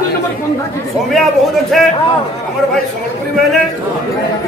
सौम्या बहुत अच्छे हमारे भाई समलपुरी में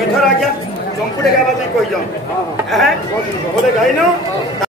इधर आ गया चंपुड़े गावा कही जाओ बोले गाई ना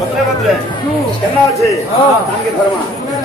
भद्रे भद्रे केना छे तनके घरमा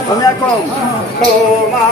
हमे कम तो मा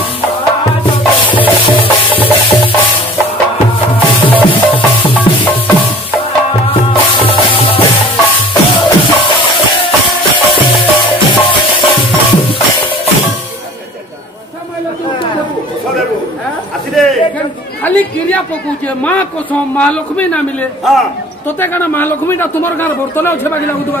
যে মা কসম মা লক্ষ্মী না মিলে? হ্যাঁ। তোতে কেন মা লক্ষ্মীটা তোমার গাঁর বর্তলেও ছেবা গেলা হতুবা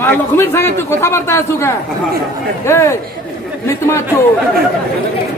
মা লক্ষ্মীর সঙ্গে তুই কথাবার্তা আসু গা হ্যাঁ? মিতমা চোর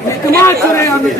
মিতমা চোরে আমি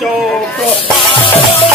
চোর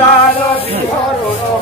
I love you.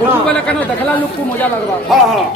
ବୁଲୁ ବେଲେ କାନ ଦେଖିଲା ଲୋକକୁ ମଜା ଲାଗ୍ବା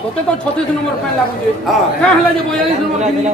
ତତେ ତ ଛତିଶ ନମ୍ବର ପେନ୍ ଲାଗୁଛେ କାଁ ହେଲା ଯେ ବୟାଳିଶ ନମ୍ବର କିଣିଲି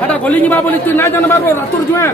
ହେଟା ଗଲି ଯିବା ବୋଲି ତୁ ନାଇଁ ଜାନବାର୍ ବୋ ରାତୁର ଜୁଆଁ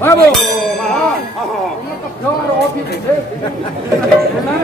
ବାବୁ ତମର ଅଫିସ ନା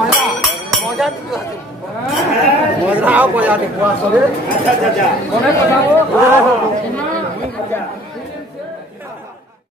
মজা মজা